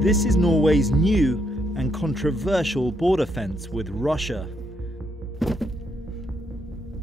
This is Norway's new and controversial border fence with Russia.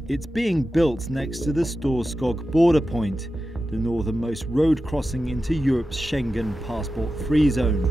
It's being built next to the Storskog border point, the northernmost road crossing into Europe's Schengen passport free zone.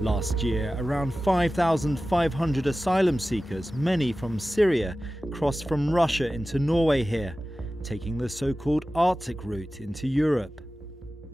Last year, around 5,500 asylum seekers, many from Syria, crossed from Russia into Norway here, taking the so called Arctic route into Europe.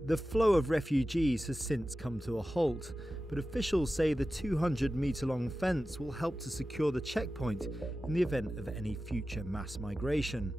The flow of refugees has since come to a halt, but officials say the 200 metre long fence will help to secure the checkpoint in the event of any future mass migration.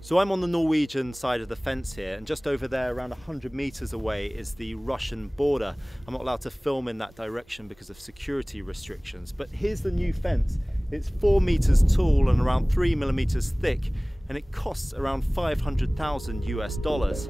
So I'm on the Norwegian side of the fence here, and just over there, around 100 metres away, is the Russian border. I'm not allowed to film in that direction because of security restrictions. But here's the new fence. It's four metres tall and around three millimetres thick, and it costs around 500,000 US dollars.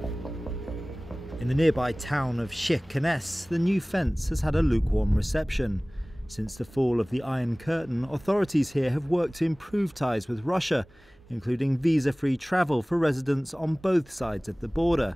In the nearby town of Kirkenes, the new fence has had a lukewarm reception. Since the fall of the Iron Curtain, authorities here have worked to improve ties with Russia including visa free travel for residents on both sides of the border.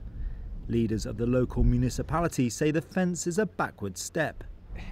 Leaders of the local municipality say the fence is a backward step.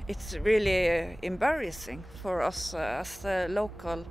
It's really uh, embarrassing for us uh, as a local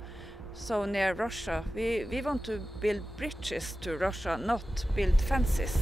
so near Russia. We, we want to build bridges to Russia, not build fences.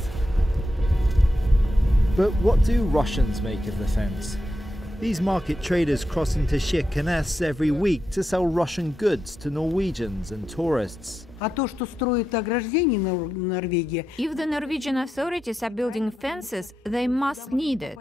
But what do Russians make of the fence? These market traders cross into Kirkenes every week to sell Russian goods to Norwegians and tourists. If the Norwegian authorities are building fences, they must need it.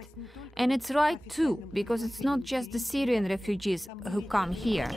And it's right too, because it's not just the Syrian refugees who come here.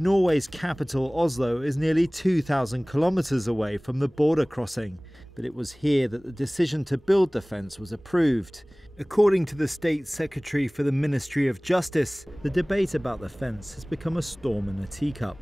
Norway's capital, Oslo, is nearly 2,000 kilometres away from the border crossing, but it was here that the decision to build the fence was approved. According to the State Secretary for the Ministry of Justice, the debate about the fence has become a storm in a teacup.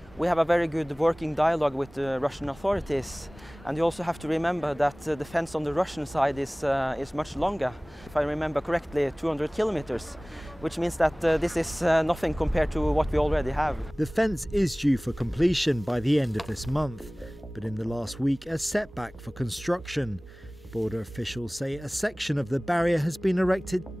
We have a very good working dialogue with the Russian authorities and you also have to remember that uh, the fence on the Russian side is, uh, is much longer. If I remember correctly, 200 kilometers, which means that uh, this is uh, nothing compared to what we already have. The fence is due for completion by the end of this month, but in the last week a setback for construction. Border officials say a section of the barrier has been erected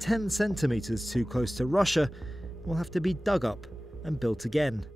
10 centimetres too close to Russia will have to be dug up and built again.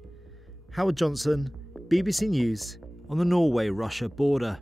Howard Johnson, BBC News, on the Norway Russia border.